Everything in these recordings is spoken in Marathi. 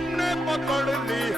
हमने पकड़ ली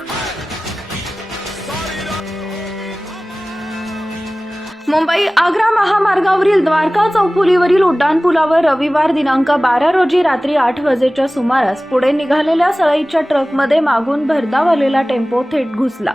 मुंबई आग्रा महामार्गावरील द्वारका चौफुलीवरील उड्डाणपुलावर रविवार दिनांक बारा रोजी रात्री आठ वाजेच्या सुमारास पुढे निघालेल्या सळईच्या ट्रकमध्ये मागून भरधाव आलेला टेम्पो थेट घुसला.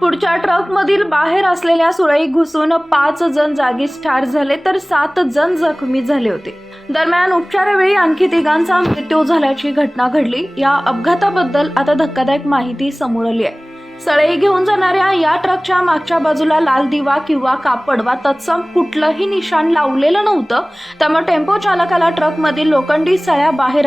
पुढच्या ट्रकमधील बाहेर असलेल्या सुरळी घुसून पाच जण जागीच ठार झाले तर सात जण जखमी झाले होते. दरम्यान उपचारावेळी आणखी तिघांचा मृत्यू झाल्याची घटना घडली. या अपघाताबद्दल आता धक्कादायक माहिती समोर आली आहे. सळई घेऊन जाणाऱ्या या ट्रकच्या मागच्या बाजूला लाल दिवा किंवा कापड वा तत्सम कुठलंही निशाण लावलेलं नव्हतं. त्यामुळे टेम्पो चालकाला ट्रकमधील लोखंडी सळ्या बाहेर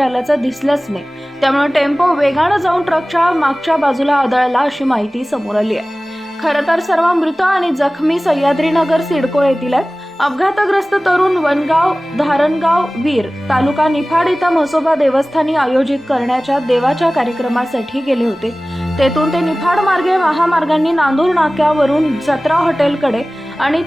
आल्याचं दिसलंच नाही. त्यामुळे टेम्पो वेगानं जाऊन ट्रकच्या मागच्या बाजूला आदळला अशी माहिती समोर आली आहे. खरं तर सर्व मृत आणि जखमी सह्याद्रीनगर सिडको येथील आहेत. अपघातग्रस्त तरुण वनगाव धारणगाव वीर तालुका निफाड इथं म्हसोबा देवस्थानी आयोजित करण्याच्या देवाच्या कार्यक्रमासाठी गेले होते. तेथून ते निफाड मार्गे महामार्गांनी नांदूर नाक्यावरून जत्रा हॉटेलकडे आणि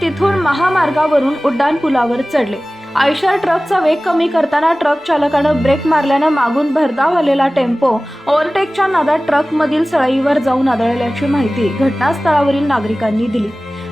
तिथून महामार्गावरून उड्डाणपुलावर चढले. आयशर ट्रकचा वेग कमी करताना ट्रक चालकानं ब्रेक मारल्यानं मागून भरधाव आलेला टेम्पो. ओव्हरटेकच्या नादात ट्रकमधील सळईवर जाऊन आदळल्याची माहिती घटनास्थळावरील नागरिकांनी दिली.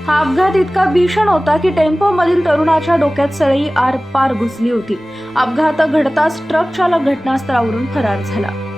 हा अपघात इतका भीषण होता की टेम्पोमधील तरुणाच्या डोक्यात सळई आर पार घुसली होती. अपघात घडताच ट्रक चालक घटनास्थळावरून फरार झाला.